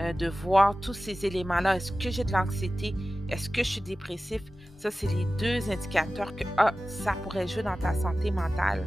euh, de voir tous ces éléments-là. Est-ce que j'ai de l'anxiété? Est-ce que je suis dépressif? Ça, c'est les deux indicateurs que ah, ça pourrait jouer dans ta santé mentale.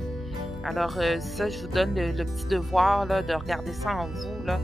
Alors, euh, ça, je vous donne le, petit devoir là, de regarder ça en vous là,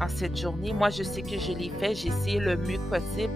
en cette journée. Moi, je sais que je l'ai fait. J'ai essayé le mieux possible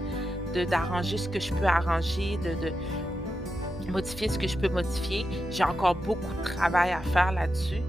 d'arranger ce que je peux arranger, de, de modifier ce que je peux modifier. J'ai encore beaucoup de travail à faire là-dessus.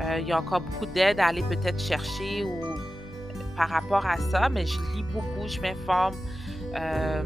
Euh, il y a encore beaucoup d'aide à aller peut-être chercher ou par rapport à ça, mais je lis beaucoup, je m'informe. Euh,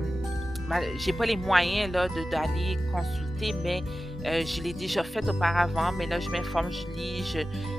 j'ai pas les moyens là d'aller consulter, mais euh, je l'ai déjà fait auparavant. Mais là, je m'informe, je lis,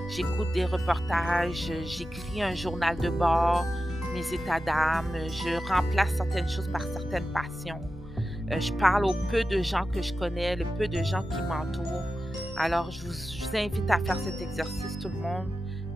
j'écoute des reportages, j'écris un journal de bord, mes états d'âme, je remplace certaines choses par certaines passions. je parle au peu de gens que je connais, le peu de gens qui m'entourent. Alors, je vous, invite à faire cet exercice, tout le monde,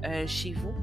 euh, chez vous.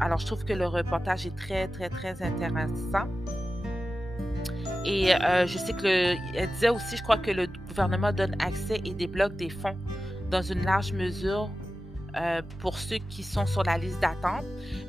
Alors, je trouve que le reportage est très, très, très intéressant. Et euh, je sais que le, elle disait aussi, je crois que le gouvernement donne accès et débloque des fonds dans une large mesure euh, pour ceux qui sont sur la liste d'attente,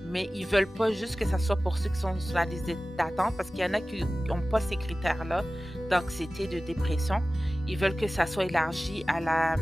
mais ils veulent pas juste que ça soit pour ceux qui sont sur la liste d'attente parce qu'il y en a qui n'ont pas ces critères-là d'anxiété, de dépression. Ils veulent que ça soit élargi à la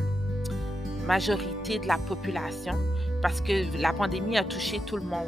majorité de la population parce que la pandémie a touché tout le monde.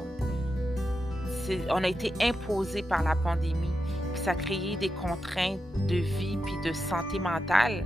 On a été imposé par la pandémie, puis ça a créé des contraintes de vie puis de santé mentale.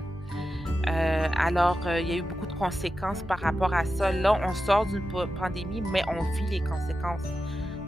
Euh, alors, euh, il y a eu beaucoup de conséquences par rapport à ça. Là, on sort d'une pandémie, mais on vit les conséquences.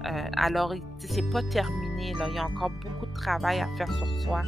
Euh, alors, c'est pas terminé. Il y a encore beaucoup de travail à faire sur soi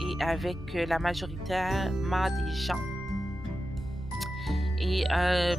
et avec la majorité des gens. Et euh,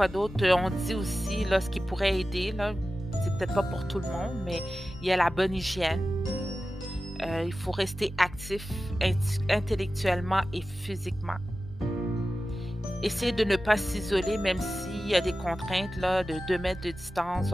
quoi d'autre? On dit aussi, là, ce qui pourrait aider, là, c'est peut-être pas pour tout le monde, mais il y a la bonne hygiène. Euh, il faut rester actif intellectuellement et physiquement. Essayez de ne pas s'isoler, même s'il y a des contraintes là, de 2 mètres de distance,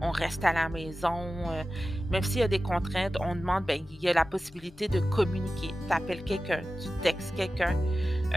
on, reste à la maison. Euh, même s'il y a des contraintes, on demande, ben, il y a la possibilité de communiquer. Tu appelles quelqu'un, tu textes quelqu'un,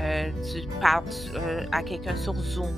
euh, tu parles euh, à quelqu'un sur Zoom.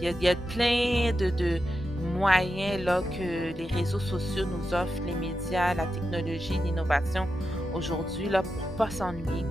Il y a, plein de, moyens là, que les réseaux sociaux nous offrent, les médias, la technologie, l'innovation aujourd'hui là, pour ne pas s'ennuyer.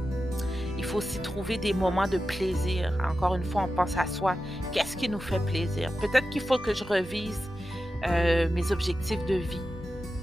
Il faut aussi trouver des moments de plaisir. Encore une fois, on pense à soi. Qu'est-ce qui nous fait plaisir? Peut-être qu'il faut que je revise euh, mes objectifs de vie.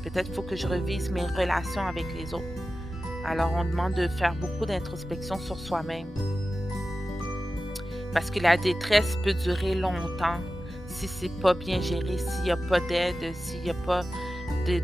Peut-être qu'il faut que je revise mes relations avec les autres. Alors, on demande de faire beaucoup d'introspection sur soi-même. Parce que la détresse peut durer longtemps si c'est pas bien géré, s'il n'y a pas d'aide, s'il n'y a pas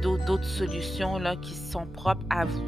d'autres solutions là, qui sont propres à vous.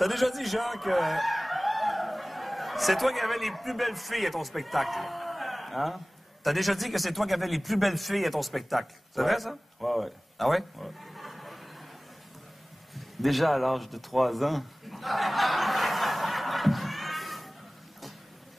T'as déjà dit, Jean, que c'est toi qui avais les plus belles filles à ton spectacle. Hein? T'as déjà dit que c'est toi qui avais les plus belles filles à ton spectacle. C'est vrai, ça? Ouais, ouais. Ah ouais? Déjà à l'âge de 3 ans,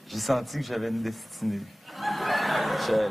j'ai senti que j'avais une destinée. Je...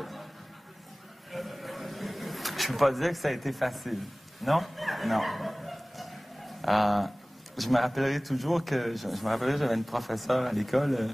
Je peux pas dire que ça a été facile. Non? Non. Euh, je me rappellerai toujours que je, me rappellerai j'avais une professeure à l'école, euh,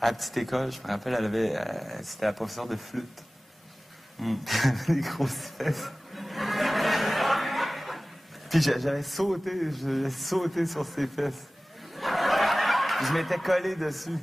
à la petite école, je me rappelle, elle avait, euh, c'était la professeure de flûte. Avait des grosses fesses. Puis j'avais sauté, j'avais sauté sur ses fesses. je m'étais collé dessus.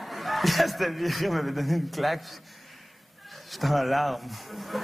S'était virée, elle m'avait donné une claque. J'étais en larmes.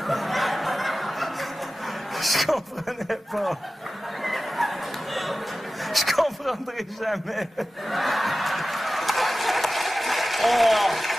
Je comprenais pas. Je comprendrai jamais. De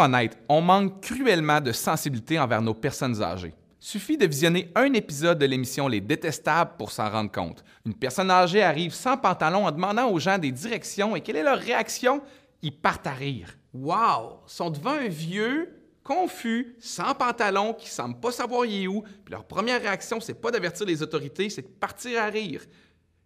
Soyons honnêtes, on manque cruellement de sensibilité envers nos personnes âgées. Suffit de visionner un épisode de l'émission Les Détestables pour s'en rendre compte. Une personne âgée arrive sans pantalon en demandant aux gens des directions et quelle est leur réaction? Ils partent à rire. Wow! Sont devant un vieux, confus, sans pantalon, qui semble pas savoir il est où, puis leur première réaction, c'est pas d'avertir les autorités, c'est de partir à rire.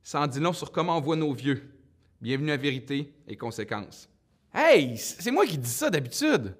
Ça en dit long sur comment on voit nos vieux. Bienvenue à Vérité et Conséquences. Hey, c'est moi qui dis ça d'habitude!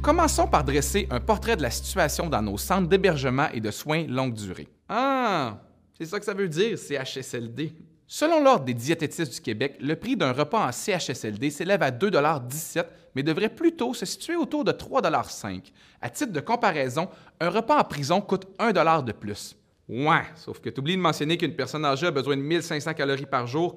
Commençons par dresser un portrait de la situation dans nos centres d'hébergement et de soins longue durée. Ah, c'est ça que ça veut dire, CHSLD. Selon l'Ordre des diététistes du Québec, le prix d'un repas en CHSLD s'élève à 2,17 mais devrait plutôt se situer autour de 3,5 À titre de comparaison, un repas en prison coûte 1 de plus. Ouais, sauf que tu oublies de mentionner qu'une personne âgée a besoin de 1500 calories par jour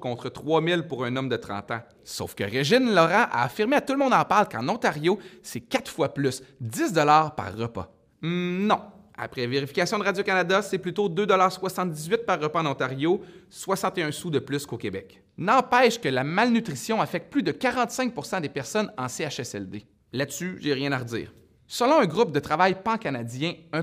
contre 3000 pour un homme de 30 ans. Sauf que Régine Laurent a affirmé à tout le monde en parle qu'en Ontario, c'est quatre fois plus, 10 par repas. Hmm, non. Après vérification de Radio-Canada, c'est plutôt 2,78 par repas en Ontario, 61 sous de plus qu'au Québec. N'empêche que la malnutrition affecte plus de 45% des personnes en CHSLD. Là-dessus, j'ai rien à redire. Selon un groupe de travail pan-canadien, un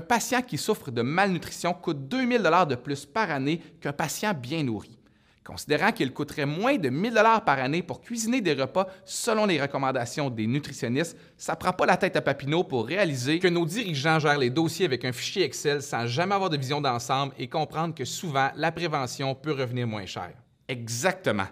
patient qui souffre de malnutrition coûte 2000 dollars de plus par année qu'un patient bien nourri. Considérant qu'il coûterait moins de 1000 dollars par année pour cuisiner des repas selon les recommandations des nutritionnistes, ça prend pas la tête à Papineau pour réaliser que nos dirigeants gèrent les dossiers avec un fichier Excel sans jamais avoir de vision d'ensemble et comprendre que souvent la prévention peut revenir moins cher. Exactement.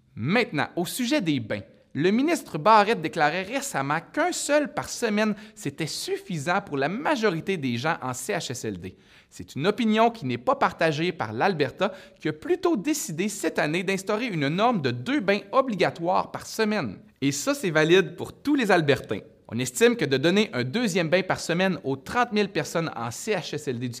Maintenant, au sujet des bains. Le ministre Barrette déclarait récemment qu'un seul par semaine, c'était suffisant pour la majorité des gens en CHSLD. C'est une opinion qui n'est pas partagée par l'Alberta, qui a plutôt décidé cette année d'instaurer une norme de deux bains obligatoires par semaine. Et ça, c'est valide pour tous les Albertains. On estime que de donner un deuxième bain par semaine aux 30 000 personnes en CHSLD du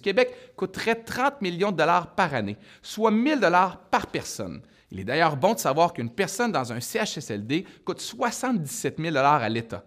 Québec coûterait 30 millions de dollars par année, soit 1 000 dollars par personne. Il est d'ailleurs bon de savoir qu'une personne dans un CHSLD coûte 77 000 à l'État.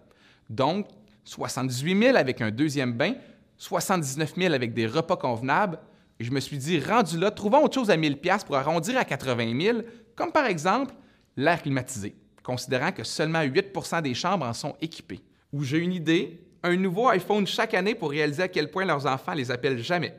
Donc, 78 000 avec un deuxième bain, 79 000 avec des repas convenables. Et je me suis dit, rendu là, trouvons autre chose à 1000 pour arrondir à 80 000, comme par exemple l'air climatisé, considérant que seulement 8% des chambres en sont équipées. Ou j'ai une idée, un nouveau iPhone chaque année pour réaliser à quel point leurs enfants les appellent jamais.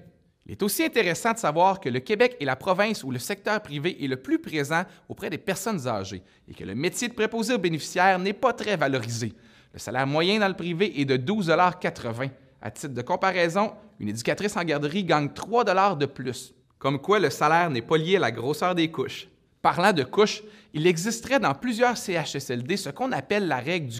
Il est aussi intéressant de savoir que le Québec est la province où le secteur privé est le plus présent auprès des personnes âgées et que le métier de préposé aux bénéficiaires n'est pas très valorisé. Le salaire moyen dans le privé est de 12,80 À titre de comparaison, une éducatrice en garderie gagne 3 de plus. Comme quoi, le salaire n'est pas lié à la grosseur des couches. Parlant de couches, il existerait dans plusieurs CHSLD ce qu'on appelle la règle du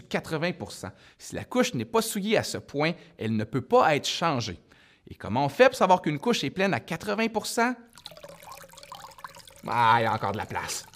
80% Si la couche n'est pas souillée à ce point, elle ne peut pas être changée. Et comment on fait pour savoir qu'une couche est pleine à 80% Ah, il y a encore de la place.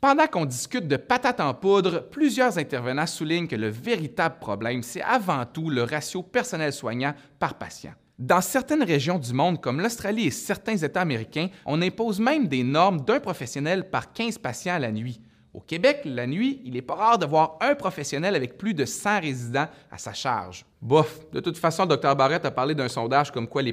Pendant qu'on discute de patates en poudre, plusieurs intervenants soulignent que le véritable problème, c'est avant tout le ratio personnel soignant par patient. Dans certaines régions du monde, comme l'Australie et certains États américains, on impose même des normes d'un professionnel par 15 patients à la nuit. Au Québec, la nuit, il n'est pas rare de voir un professionnel avec plus de 100 résidents à sa charge. Bof, de toute façon, Dr Barrett a parlé d'un sondage comme quoi les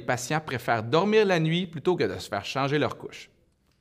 patients préfèrent dormir la nuit plutôt que de se faire changer leur couche.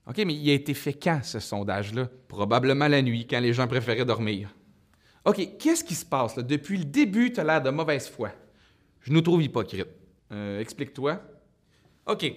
OK, mais il a été fait quand, ce sondage-là? Probablement la nuit, quand les gens préféraient dormir. OK, qu'est-ce qui se passe? Là? Depuis le début, tu as l'air de mauvaise foi. Je nous trouve hypocrite. Euh, explique-toi. OK,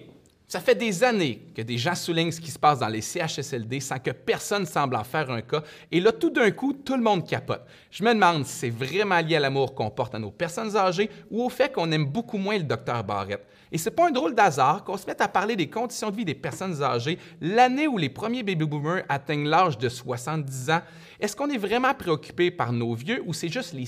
ça fait des années que des gens soulignent ce qui se passe dans les CHSLD sans que personne semble en faire un cas. Et là, tout d'un coup, tout le monde capote. Je me demande si c'est vraiment lié à l'amour qu'on porte à nos personnes âgées ou au fait qu'on aime beaucoup moins le docteur Barrett. Et c'est pas un drôle d'hasard qu'on se mette à parler des conditions de vie des personnes âgées l'année où les premiers baby boomers atteignent l'âge de 70 ans. Est-ce qu'on est vraiment préoccupé par nos vieux ou c'est juste les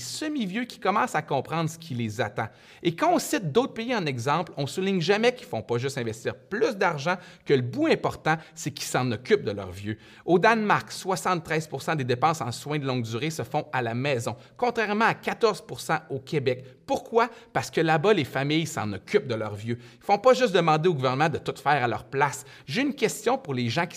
semi-vieux qui commencent à comprendre ce qui les attend? Et quand on cite d'autres pays en exemple, on souligne jamais qu'ils font pas juste investir plus d'argent, que le bout important, c'est qu'ils s'en occupent de leurs vieux. Au Danemark, 73% des dépenses en soins de longue durée se font à la maison, contrairement à 14% au Québec. Pourquoi? Parce que là-bas, les familles s'en occupent de leurs vieux Ils font pas juste demander au gouvernement de tout faire à leur place. J'ai une question pour les gens qui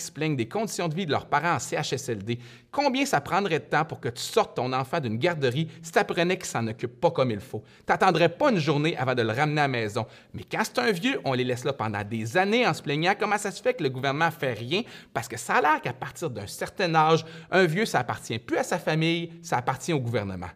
se plaignent des conditions de vie de leurs parents en CHSLD. Combien ça prendrait de temps pour que tu sortes ton enfant d'une garderie si tu apprenais qu'il s'en occupe pas comme il faut? Tu n'attendrais pas une journée avant de le ramener à la maison. Mais quand c'est un vieux, on les laisse là pendant des années en se plaignant comment ça se fait que le gouvernement fait rien? Parce que ça a l'air qu'à partir d'un certain âge, un vieux, ça appartient plus à sa famille, ça appartient au gouvernement.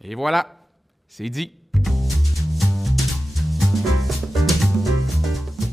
Et voilà, c'est dit.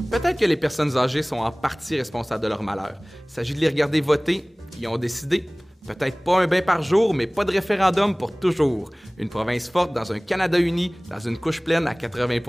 Peut-être que les personnes âgées sont en partie responsables de leur malheur. Il s'agit de les regarder voter. Ils ont décidé. Peut-être pas un bain par jour, mais pas de référendum pour toujours. Une province forte dans un Canada uni, dans une couche pleine à 80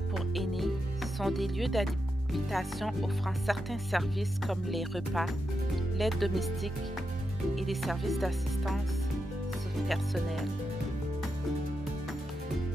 pour aînés sont des lieux d'habitation offrant certains services comme les repas, l'aide domestique et les services d'assistance personnelle.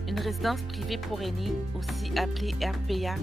Une résidence privée pour aînés, aussi appelée RPA,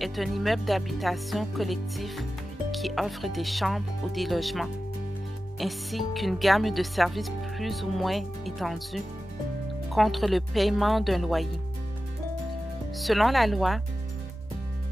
est un immeuble d'habitation collectif qui offre des chambres ou des logements, ainsi qu'une gamme de services plus ou moins étendus contre le paiement d'un loyer. Selon la loi,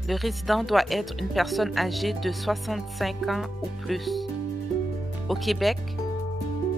le résident doit être une personne âgée de 65 ans ou plus. Au Québec,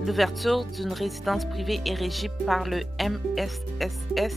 l'ouverture d'une résidence privée est régie par le MSSS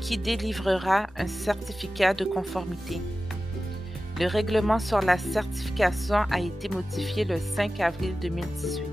qui délivrera un certificat de conformité. Le règlement sur la certification a été modifié le 5 avril 2018.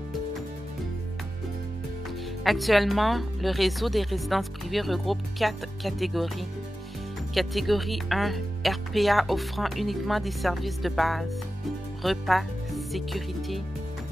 Actuellement, le réseau des résidences privées regroupe quatre catégories. Catégorie 1, RPA offrant uniquement des services de base, repas, sécurité,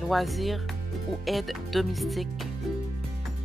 loisirs ou aide domestique.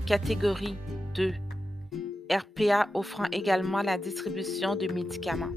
Catégorie 2, RPA offrant également la distribution de médicaments.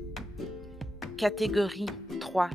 Catégorie 3,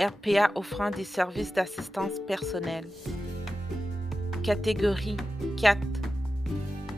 RPA offrant des services d'assistance personnelle. Catégorie 4,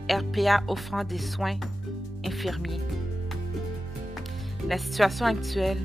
RPA offrant des soins infirmiers. La situation actuelle.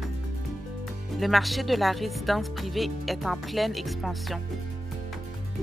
Le marché de la résidence privée est en pleine expansion.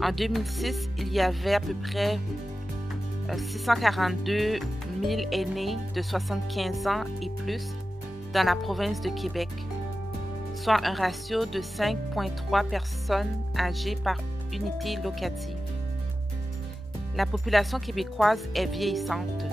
En 2006, il y avait à peu près 642 000 aînés de 75 ans et plus dans la province de Québec, soit un ratio de 5,3 personnes âgées par unité locative. La population québécoise est vieillissante.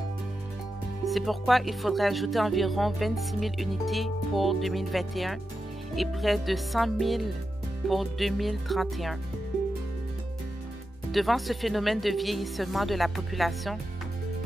C'est pourquoi il faudrait ajouter environ 26 000 unités pour 2021 et près de 100 000 pour 2031. Devant ce phénomène de vieillissement de la population,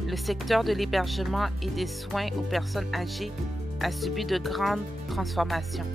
le secteur de l'hébergement et des soins aux personnes âgées a subi de grandes transformations.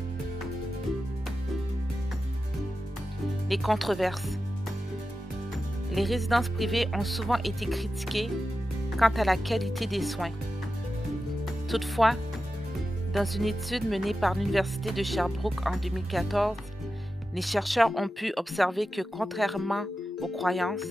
Les controverses. Les résidences privées ont souvent été critiquées quant à la qualité des soins. Toutefois, dans une étude menée par l'Université de Sherbrooke en 2014, les chercheurs ont pu observer que contrairement aux croyances,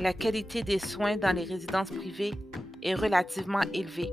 la qualité des soins dans les résidences privées est relativement élevée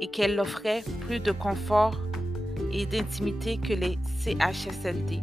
et qu'elle offrait plus de confort et d'intimité que les CHSLD.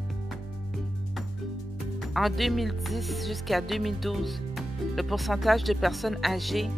En 2010 jusqu'à 2012, le pourcentage de personnes âgées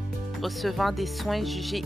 recevant des soins jugés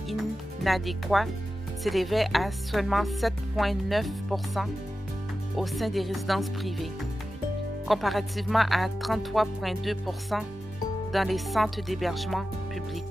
inadéquats s'élevait à seulement 7,9% au sein des résidences privées, comparativement à 33,2% dans les centres d'hébergement publics.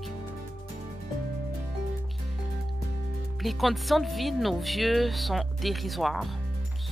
Les conditions de vie de nos vieux sont dérisoires,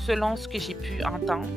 selon ce que j'ai pu entendre.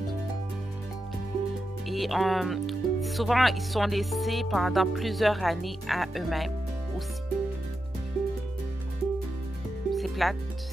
Et euh, souvent, ils sont laissés pendant plusieurs années à eux-mêmes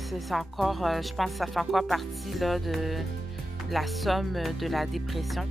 c'est encore, euh, je pense que ça fait encore partie là, de la somme de la dépression.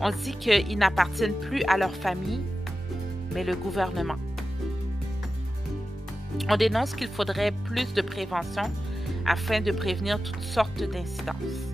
On dit qu'ils n'appartiennent plus à leur famille, mais le gouvernement. On dénonce qu'il faudrait plus de prévention afin de prévenir toutes sortes d'incidences.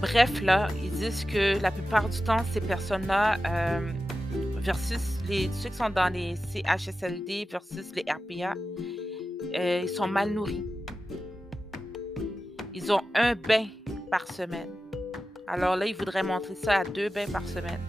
Bref, là, ils disent que la plupart du temps, ces personnes-là, euh, versus les, ceux qui sont dans les CHSLD versus les RPA, euh, ils sont mal nourris. Ils ont un bain par semaine. Alors là, ils voudraient montrer ça à deux bains par semaine.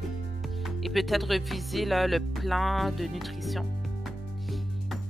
Et peut-être reviser le plan de nutrition.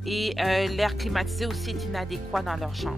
Et euh, l'air climatisé aussi est inadéquat dans leur chambre.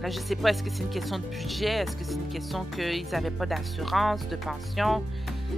Là, je ne sais pas, est-ce que c'est une question de budget? Est-ce que c'est une question qu'ils n'avaient pas d'assurance, de pension?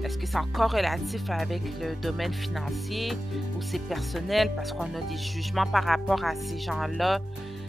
Est-ce que c'est encore relatif avec le domaine financier ou c'est personnel? Parce qu'on a des jugements par rapport à ces gens-là?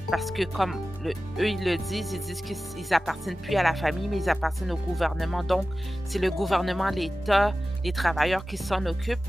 Parce que comme eux, ils le disent, ils disent qu'ils appartiennent plus à la famille, mais ils appartiennent au gouvernement. Donc, c'est le gouvernement, l'État, les travailleurs qui s'en occupent.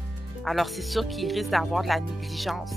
Alors, c'est sûr qu'ils risquent d'avoir de la négligence.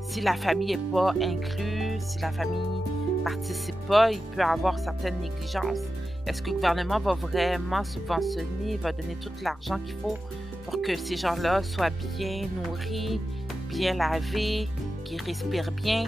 Si la famille n'est pas inclue, si la famille participe pas, il peut avoir certaines négligences. Est-ce que le gouvernement va vraiment subventionner, va donner tout l'argent qu'il faut pour que ces gens-là soient bien nourris, bien lavés, qu'ils respirent bien?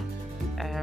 Euh,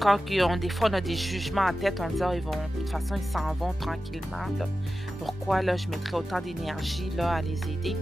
quand ont- des fois on a des jugements en tête, on dit Ah, ils vont, de toute façon ils s'en vont tranquillement. Pourquoi là je mettrais autant d'énergie là à les aider?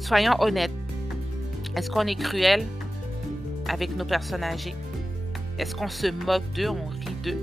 Soyons honnêtes. Est-ce qu'on est cruel avec nos personnes âgées? Est-ce qu'on se moque d'eux, on rit d'eux?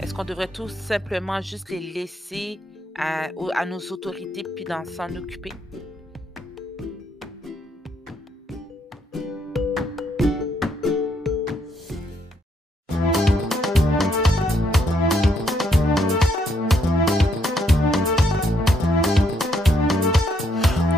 Est-ce qu'on devrait tout simplement juste les laisser à, nos autorités puis s'en occuper?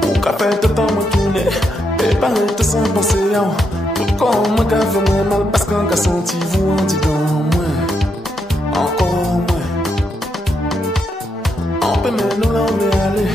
Ou ka fè te tan mwen toune pare te san panse yaw Tout Kon mwen ka fèmè mal Paskan ka senti vou an ti dan mwen Ankon mwen An pe men nou la ve ale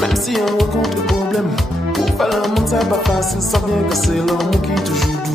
Mem si an wakontre problem Pou fè la moun sa pa fasil Sa vyen ke se lan l'amou ki toujou dou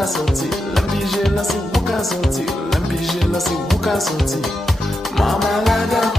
ka soti Lampi jela se ou ka soti Lampi jela se ou ka soti Mama la da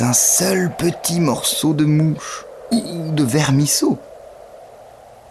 Un seul petit morceau de mouche ou de vermisseau.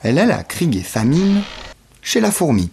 Elle alla crier famine chez la fourmi,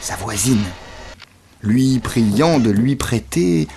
sa voisine, lui priant de lui prêter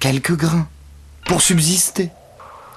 quelques grains pour subsister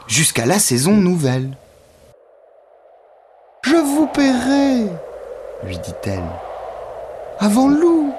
jusqu'à la saison nouvelle. Je vous paierai, lui dit-elle. Avant loup,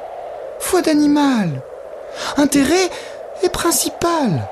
foi d'animal, intérêt est principal.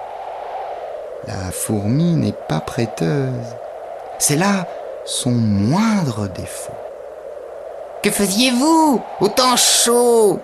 La fourmi n'est pas prêteuse. C'est là son moindre défaut. Que faisiez-vous au temps chaud?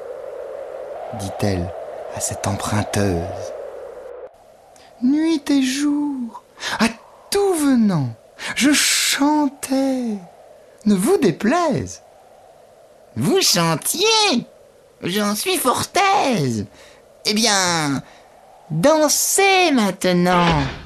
dit-elle à cette emprunteuse. Nuit et jour, à tout venant, je chantais. Ne vous déplaise. Vous chantiez J'en suis fort aise. Eh bien, dansez maintenant.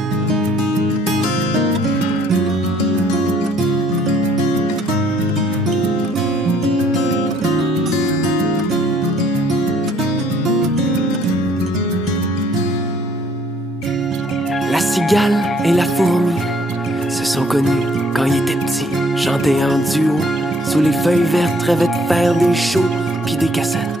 Faire des shows puis des cassettes.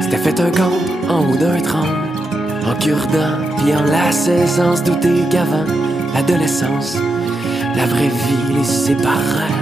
C'était fait un camp en haut d'un tronc, en cure-dent puis en la saison, se douter qu'avant l'adolescence, la vraie vie les séparait.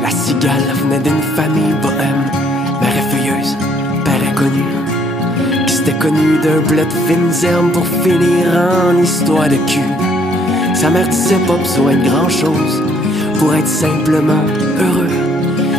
La cigale venait d'une famille bohème, mère feuilleuse, père inconnu, qui s'était connu d'un bled de fines herbes pour finir en histoire de cul. Sa mère disait pas besoin de grand chose pour être simplement heureux,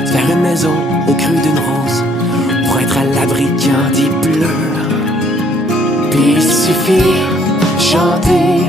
faire une maison au cru d'une rose, pour être à l'abri quand il pleure. Puis il suffit chanter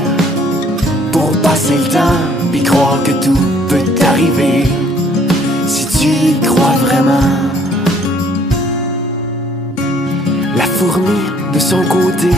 pour passer le temps, puis croire que tout peut arriver si tu y crois vraiment. La fourmi, de son côté,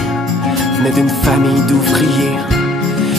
venait d'une famille d'ouvriers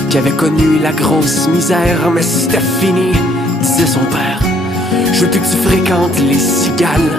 qui avait connu la grosse misère, mais c'était fini, disait son père. Je veux plus que tu fréquentes les cigales.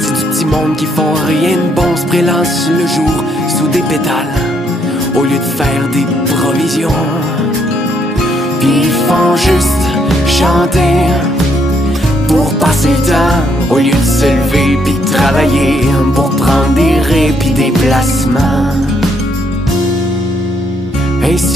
C'est du petit monde qui font rien de bon, se prélancent le jour sous des pétales, au lieu de faire des provisions. Puis ils font juste chanter pour passer le temps au lieu de se lever puis travailler pour prendre des répits des placements.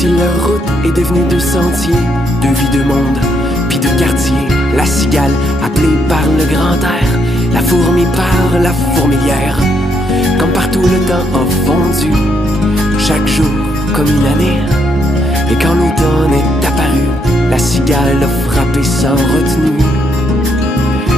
Leur est devenue deux sentiers, deux vies de monde, puis deux quartiers. La cigale appelée par le grand air, la fourmi par la fourmilière. Comme partout le temps a fondu, chaque jour comme une année. Et quand l'automne est apparu, la cigale a frappé sans retenue.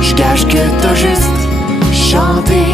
Je gage que t'as juste chanté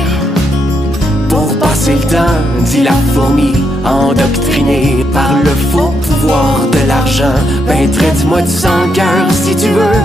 pour passer le temps, dit la fourmi, endoctrinée par le faux pouvoir de l'argent. Ben traite-moi du sang cœur si tu veux,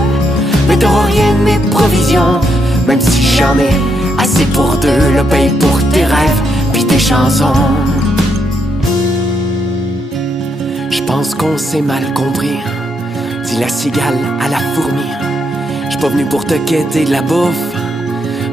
mais t'auras rien de mes provisions, même si j'en ai assez pour deux, le paye pour tes rêves puis tes chansons. Je pense qu'on s'est mal compris, dit la cigale à la fourmi. J'suis pas venu pour te quêter de la bouffe,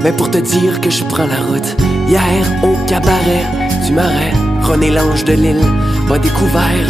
mais pour te dire que je prends la route. Hier, au cabaret du marais, René l'ange de l'île m'a découvert.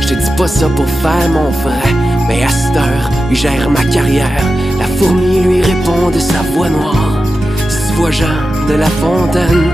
Je te dis pas ça pour faire mon frère, mais à cette heure, il gère ma carrière. La fourmi lui répond de sa voix noire. Si tu vois Jean de la Fontaine,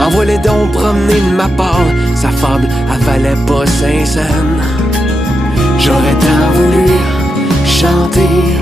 envoie-les donc promener de ma part. Sa fable avalait pas Saint-Saëns. J'aurais tant voulu chanter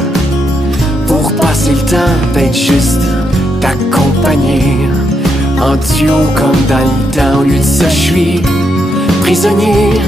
pour passer le temps, d'être juste t'accompagner. En duo comme dans le temps, au lieu de je suis prisonnier.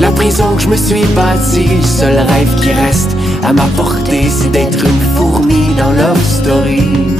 La prison que je me suis bâtie, le seul rêve qui reste à ma portée, c'est d'être une fourmi dans Love Story.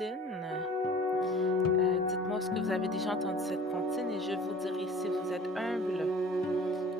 Euh, Dites-moi ce que vous avez déjà entendu cette comptine et je vous dirai si vous êtes humble.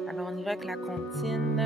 Alors on y va avec la comptine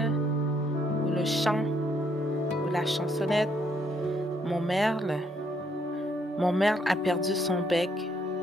ou le chant ou la chansonnette. Mon merle. Mon merle a perdu son bec.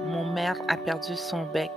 Mon merle a perdu son bec.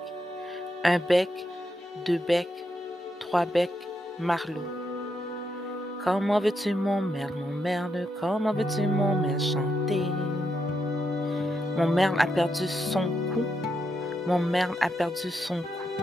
Un bec, deux becs, trois becs, marlot. Comment veux-tu mon merle, mon merle, comment veux-tu mon merle chanter? Mon merle a perdu son cou, mon merle a perdu son cou.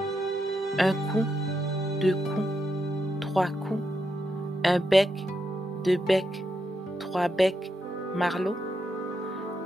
Un coup, deux coups, trois coups, un bec, deux becs, trois becs, marlot?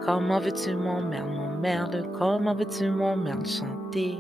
Comment veux-tu mon merle, mon merle, comment veux-tu mon merle chanter?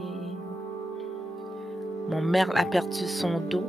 Mon merle a perdu son dos,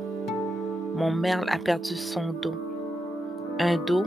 mon merle a perdu son dos. Un dos,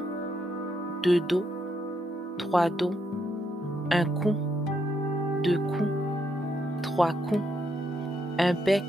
deux dos, trois dos, un coup, deux coups, trois coups, un bec,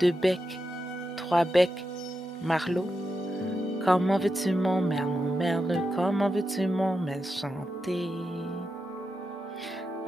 deux becs, trois becs, marlot. Comment veux-tu mon merle, comment veux-tu mon merle chanter?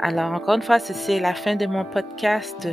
Alors, encore une fois, c'est la fin de mon podcast.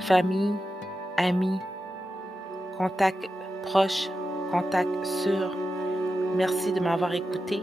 Famille, amis, contact proche, contact sûr. Merci de m'avoir écouté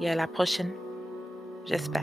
et à la prochaine, j'espère.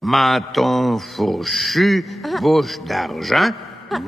Menton fourchu, bouche d'argent,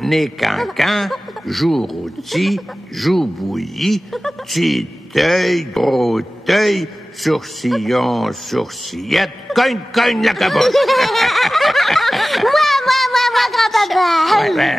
nez cancan, joue rôti, joue bouilli, petit œil, gros œil, sourcillon, sourcillette, cogne, cogne la caboche. Moi, moi, moi, grand-papa. Ouais, ouais,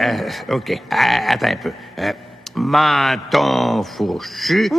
euh, OK, euh, attends un peu. Euh, menton fourchu,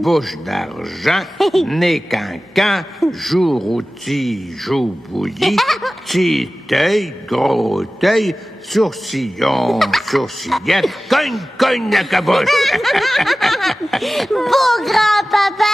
bouche d'argent, nez cancan, joue rôti, joue bouilli, petit œil, gros œil, sourcillon, sourcillette, cogne, cogne la caboche. Beau grand-papa.